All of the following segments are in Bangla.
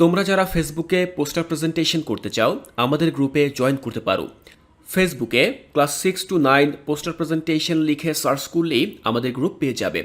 তোমরা যারা ফেসবুকে পোস্টার প্রেজেন্টেশন করতে চাও, আমাদের গ্রুপে জয়েন করতে পারো। ফেসবুকে class six to nine poster presentation লিখে সার্চ করলেই আমাদের গ্রুপ পেয়ে যাবে।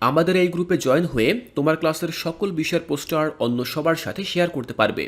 আমাদের এই গ্রুপে জয়েন হয়ে তোমার ক্লাসের সকল বিষয়ের পোস্টার অন্য সবার সাথে শেয়ার করতে পারবে।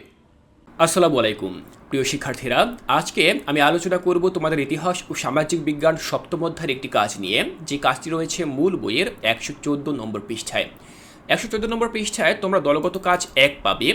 আসসালামু আলাইকুম। প্রিয় শিক্ষার্থীরা, আজকে আমি আলোচনা করব তোমাদের ইতিহাস ও সামাজিক বিজ্ঞান সপ্তম অধ্যায়ের একটি কাজ নিয়ে। যে কাজটি রয়েছে মূল বইয়ের একশো চোদ্দ নম্বর পৃষ্ঠায়। একশো চোদ্দ নম্বর পৃষ্ঠায় তোমরা দলগত কাজ এক পাবে।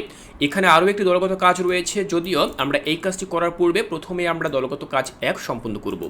এখানে আরও একটি দলগত কাজ রয়েছে, যদিও আমরা এই কাজটি করার পূর্বে প্রথমে আমরা দলগত কাজ এক সম্পন্ন করব।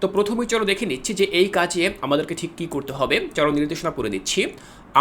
তো প্রথমেই চলো দেখে নিচ্ছি যে এই কাজে আমাদেরকে ঠিক কী করতে হবে। চলো নির্দেশনা করে দিচ্ছি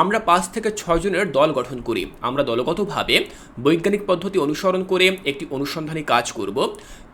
আমরা পাঁচ থেকে ছয় জনের দল গঠন করি। আমরা দলগতভাবে বৈজ্ঞানিক পদ্ধতি অনুসরণ করে একটি অনুসন্ধানী কাজ করব।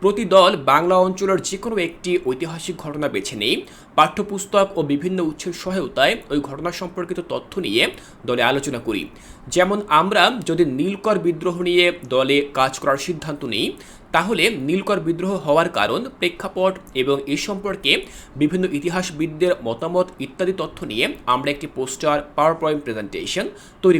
প্রতি দল বাংলা অঞ্চলের যে কোনো একটি ঐতিহাসিক ঘটনা বেছে নেই। পাঠ্যপুস্তক ও বিভিন্ন উৎসের সহায়তায় ওই ঘটনা সম্পর্কিত তথ্য নিয়ে দলে আলোচনা করি। যেমন আমরা যদি নীলকর বিদ্রোহ নিয়ে দলে কাজ করার সিদ্ধান্ত নিই তাহলে নীলকর বিদ্রোহ হওয়ার কারণ, প্রেক্ষাপট এবং এ সম্পর্কে বিভিন্ন ইতিহাসবিদদের মতামত ইত্যাদি তথ্য নিয়ে আমরা একটি পোস্টার পাওয়ার পয়েন্ট প্রেজেন্টেশন তৈরি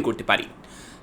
করতে পারি।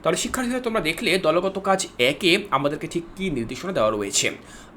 তাহলে শিক্ষার্থীরা, তোমরা দেখলে দলগত কাজ একে আমাদেরকে ঠিক কী নির্দেশনা দেওয়া রয়েছে?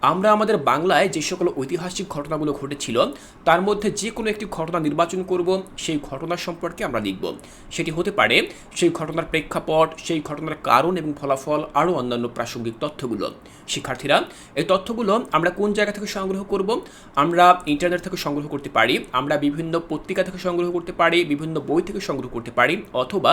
আমরা আমাদের বাংলায় যে সকল ঐতিহাসিক ঘটনাগুলো ঘটেছিল, তার মধ্যে যে কোনো একটি ঘটনা নির্বাচন করব, সেই ঘটনা সম্পর্কে আমরা লিখব। সেটি হতে পারে সেই ঘটনার প্রেক্ষাপট, সেই ঘটনার কারণ এবং ফলাফল, আরও অন্যান্য প্রাসঙ্গিক তথ্যগুলো। শিক্ষার্থীরা, এই তথ্যগুলো আমরা কোন জায়গা থেকে সংগ্রহ করব? আমরা ইন্টারনেট থেকে সংগ্রহ করতে পারি, আমরা বিভিন্ন পত্রিকা থেকে সংগ্রহ করতে পারি, বিভিন্ন বই থেকে সংগ্রহ করতে পারি, অথবা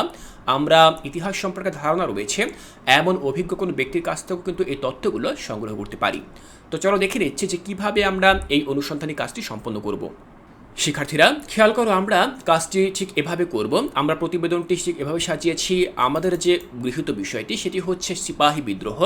আমরা ইতিহাস সম্পর্কে ধারণা রয়েছে, এমন অভিজ্ঞ কোনো ব্যক্তির কাছ থেকেও কিন্তু এই তথ্যগুলো সংগ্রহ করতে পারি। তো চলো দেখে নিচ্ছি যে কীভাবে আমরা এই অনুসন্ধানী কাজটি সম্পন্ন করব। শিক্ষার্থীরা, খেয়াল করো আমরা কাজটি ঠিক এভাবে করব, আমরা প্রতিবেদনটি ঠিক এভাবে সাজিয়েছি, আমাদের যে গৃহীত বিষয়টি সেটি হচ্ছে সিপাহী বিদ্রোহ,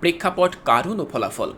প্রেক্ষাপট, কারণ ও ফলাফল।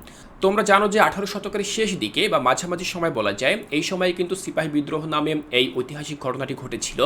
তোমরা জানো যে আঠারো শতকের শেষ দিকে বা মাঝামাঝি সময় বলা যায়, এই সময়ে কিন্তু সিপাহী বিদ্রোহ নামে এই ঐতিহাসিক ঘটনাটি ঘটেছিল।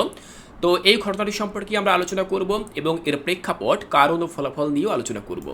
তো এই ঘটনাটি সম্পর্কে আমরা আলোচনা করব এবং এর প্রেক্ষাপট, কারণ ও ফলাফল নিয়েও আলোচনা করব।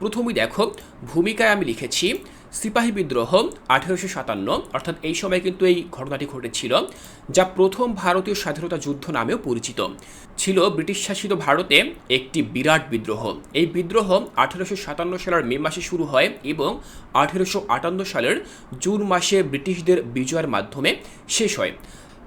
প্রথমেই দেখো, ভূমিকায় আমি লিখেছি সিপাহী বিদ্রোহ আঠেরোশো সাতান্ন, অর্থাৎ এই সময় কিন্তু এই ঘটনাটি ঘটেছিল, যা প্রথম ভারতীয় স্বাধীনতা যুদ্ধ নামেও পরিচিত। ছিল ব্রিটিশ শাসিত ভারতে একটি বিরাট বিদ্রোহ। এই বিদ্রোহ আঠেরোশো সাতান্ন সালের মে মাসে শুরু হয় এবং আঠেরোশো আটান্ন সালের জুন মাসে ব্রিটিশদের বিজয়ের মাধ্যমে শেষ হয়।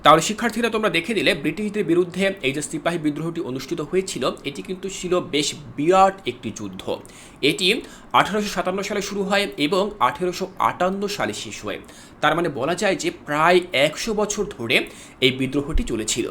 তাহলে শিক্ষার্থীরা তোমরা দেখে দিলে ব্রিটিশদের বিরুদ্ধে এই যে সিপাহী বিদ্রোহটি অনুষ্ঠিত হয়েছিল, এটি কিন্তু ছিল বেশ বিরাট একটি যুদ্ধ। এটি আঠারোশো সাতান্ন সালে শুরু হয় এবং আঠেরোশো আটান্ন সালে শেষ হয়। তার মানে বলা যায় যে প্রায় একশো বছর ধরে এই বিদ্রোহটি চলেছিল।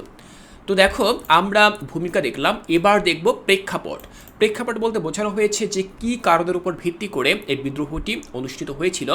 তো দেখো, আমরা ভূমিকা দেখলাম, এবার দেখব প্রেক্ষাপট। প্রেক্ষাপট বলতে বোঝানো হয়েছে যে কি কারণের উপর ভিত্তি করে এই বিদ্রোহটি অনুষ্ঠিত হয়েছিল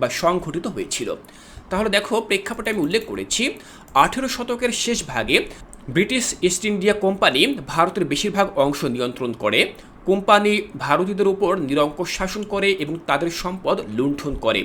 বা সংঘটিত হয়েছিল। তাহলে দেখো, প্রেক্ষাপটে আমি উল্লেখ করেছি, আঠেরো শতকের শেষ ভাগে ব্রিটিশ ইস্ট ইন্ডিয়া কোম্পানি ভারতের বেশিরভাগ অংশ নিয়ন্ত্রণ করে। কোম্পানি ভারতীয়দের উপর নিরঙ্কুশ শাসন করে এবং তাদের সম্পদ লুণ্ঠন করে।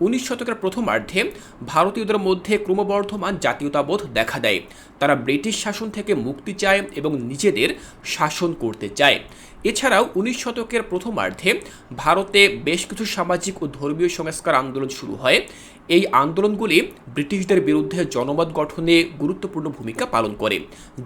উনিশ শতকের প্রথমার্ধে ভারতীয়দের মধ্যে ক্রমবর্ধমান জাতীয়তাবোধ দেখা দেয়। তারা ব্রিটিশ শাসন থেকে মুক্তি চায় এবং নিজেদের শাসন করতে চায়। এছাড়াও উনিশ শতকের প্রথমার্ধে ভারতে বেশ কিছু সামাজিক ও ধর্মীয় সংস্কার আন্দোলন শুরু হয়। এই আন্দোলনগুলি ব্রিটিশদের বিরুদ্ধে জনমত গঠনে গুরুত্বপূর্ণ ভূমিকা পালন করে,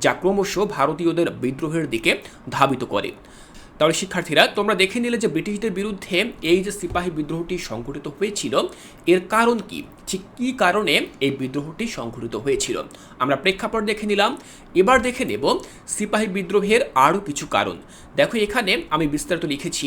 যা ক্রমশ ভারতীয়দের বিদ্রোহের দিকে ধাবিত করে। তাহলে শিক্ষার্থীরা, তোমরা দেখে নিলে যে ব্রিটিশদের বিরুদ্ধে এই যে সিপাহী বিদ্রোহটি সংঘটিত হয়েছিল, এর কারণ কি? ঠিক কী কারণে এই বিদ্রোহটি সংঘটিত হয়েছিল? আমরা প্রেক্ষাপট দেখে নিলাম। এবার দেখে নেব সিপাহী বিদ্রোহের আরও কিছু কারণ। দেখো এখানে আমি বিস্তারিত লিখেছি।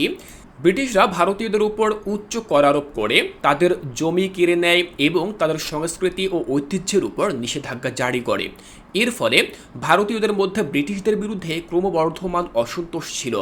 ব্রিটিশরা ভারতীয়দের উপর উচ্চ করারোপ করে তাদের জমি কেড়ে নেয় এবং তাদের সংস্কৃতি ও ঐতিহ্যের উপর নিষেধাজ্ঞা জারি করে। এর ফলে ভারতীয়দের মধ্যে ব্রিটিশদের বিরুদ্ধে ক্রমবর্ধমান অসন্তোষ ছিল।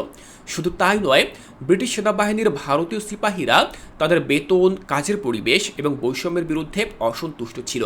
শুধু তাই নয়, ব্রিটিশ সেনাবাহিনীর ভারতীয় সিপাহীরা তাদের বেতন, কাজের পরিবেশ এবং বৈষম্যের বিরুদ্ধে অসন্তুষ্ট ছিল।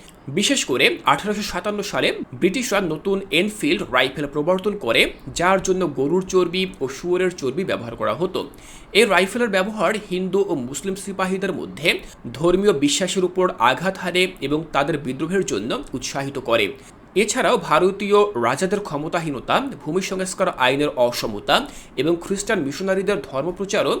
বিশেষ করে আঠারোশো সাতান্ন সালে ব্রিটিশরা নতুন এনফিল্ড রাইফেল প্রবর্তন করে, যার জন্য গরুর চর্বি ও শুয়োরের চর্বি ব্যবহার করা হতো। এই রাইফেলের ব্যবহার হিন্দু ও মুসলিম সিপাহীদের মধ্যে ধর্মীয় বিশ্বাসের উপর আঘাত হানে এবং তাদের বিদ্রোহের জন্য উৎসাহিত করে। এছাড়াও ভারতীয় রাজাদের ক্ষমতাহীনতা ভূমি সংস্কার আইনের অসমতা এবং খ্রিস্টান মিশনারিদের ধর্মপ্রচারও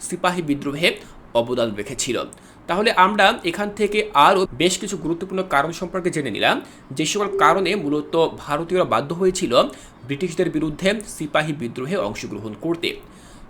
সিপাহী বিদ্রোহে অবদান রেখেছিল। তাহলে আমরা এখান থেকে আরও বেশ কিছু গুরুত্বপূর্ণ কারণ সম্পর্কে জেনে নিলাম। যে সকল কারণে মূলত ভারতীয়রা বাধ্য হয়েছিল ব্রিটিশদের বিরুদ্ধে সিপাহী বিদ্রোহে অংশগ্রহণ করতে।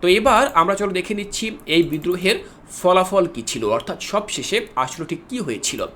তো এবার আমরা চলো দেখে নিচ্ছি এই বিদ্রোহের ফলাফল কী ছিল, অর্থাৎ সবশেষে আসলে ঠিক কী হয়েছিল।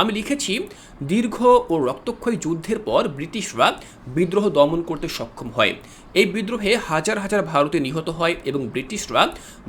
আমি লিখেছি, দীর্ঘ ও রক্তক্ষয়ী যুদ্ধের পর ব্রিটিশরা বিদ্রোহ দমন করতে সক্ষম হয়। এই বিদ্রোহে হাজার হাজার ভারতীয় নিহত হয় এবং ব্রিটিশরা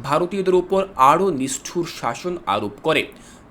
ভারতীয়দের উপর আরও নিষ্ঠুর শাসন আরোপ করে।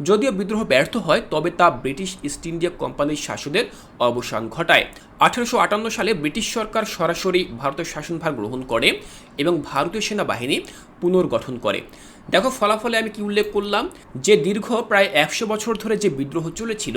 যদিও বিদ্রোহ ব্যর্থ হয়, তবে তা ব্রিটিশ ইস্ট ইন্ডিয়া কোম্পানির শাসনের অবসান ঘটায়। আঠারোশো আটান্ন সালে ব্রিটিশ সরকার সরাসরি ভারতের শাসনভার গ্রহণ করে এবং ভারতীয় সেনাবাহিনী পুনর্গঠন করে। দেখো, ফলাফলে আমি কি উল্লেখ করলাম? যে দীর্ঘ প্রায় একশো বছর ধরে যে বিদ্রোহ চলেছিল,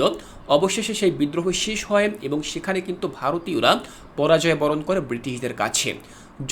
অবশেষে সেই বিদ্রোহ শেষ হয় এবং সেখানে কিন্তু ভারতীয়রা পরাজয় বরণ করে ব্রিটিশদের কাছে।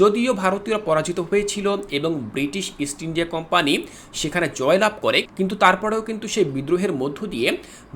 যদিও ভারতীয়রা পরাজিত হয়েছিল এবং ব্রিটিশ ইস্ট ইন্ডিয়া কোম্পানি সেখানে জয়লাভ করে, কিন্তু তারপরেও কিন্তু সেই বিদ্রোহের মধ্য দিয়ে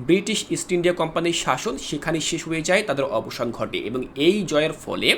ব্রিটিশ ইস্ট ইন্ডিয়া কোম্পানির শাসন সেখানে শেষ হয়ে যায়, তাদের অবসান ঘটে এবং এই জয়ের ফলে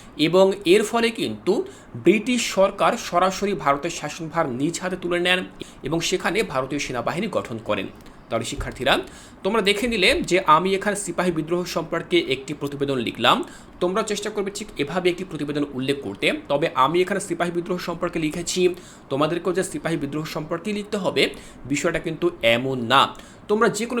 এবং এর ফলে কিন্তু ব্রিটিশ সরকার সরাসরি ভারতের শাসনভার নিজ হাতে তুলে নেন এবং সেখানে ভারতীয় সেনাবাহিনী গঠন করেন। তাহলে শিক্ষার্থীরা, তোমরা দেখে নিলে যে আমি এখানে সিপাহী বিদ্রোহ সম্পর্কে একটি প্রতিবেদন লিখলাম। তোমরা চেষ্টা করবে ঠিক এভাবে একটি প্রতিবেদন উল্লেখ করতে। তবে আমি এখানে সিপাহী বিদ্রোহ সম্পর্কে লিখেছি। তোমাদেরকেও যে সিপাহী বিদ্রোহ সম্পর্কে লিখতে হবে, বিষয়টা কিন্তু এমন না। তোমরা যে কোনো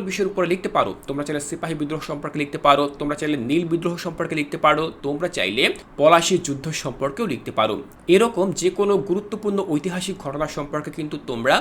বিষয়ের উপরে লিখতে পারো। তোমরা চাইলে সিপাহী বিদ্রোহ সম্পর্কে লিখতে পারো, তোমরা চাইলে নীল বিদ্রোহ সম্পর্কে লিখতে পারো, তোমরা চাইলে পলাশী যুদ্ধ সম্পর্কেও লিখতে পারো। এরকম যে কোনো গুরুত্বপূর্ণ ঐতিহাসিক ঘটনা সম্পর্কে কিন্তু তোমরা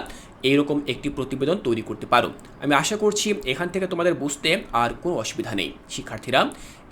এইরকম একটি প্রতিবেদন তৈরি করতে পারো। আমি আশা করছি এখান থেকে তোমাদের বুঝতে আর কোনো অসুবিধা নেই। শিক্ষার্থীরা,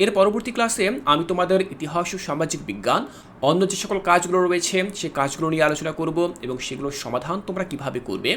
এর পরবর্তী ক্লাসে আমি তোমাদের ইতিহাস ও সামাজিক বিজ্ঞান, অন্য যে সকল কাজগুলো রয়েছে সেই কাজগুলো নিয়ে আলোচনা করব এবং সেগুলোর সমাধান তোমরা কীভাবে করবে,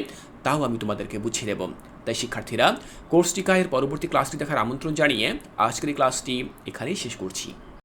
তাও আমি তোমাদেরকে বুঝিয়ে দেব। তাই শিক্ষার্থীরা কোর্স টিকায়ের পরবর্তী ক্লাসটি দেখার আমন্ত্রণ জানিয়ে আজকের এই ক্লাসটি এখানেই শেষ করছি।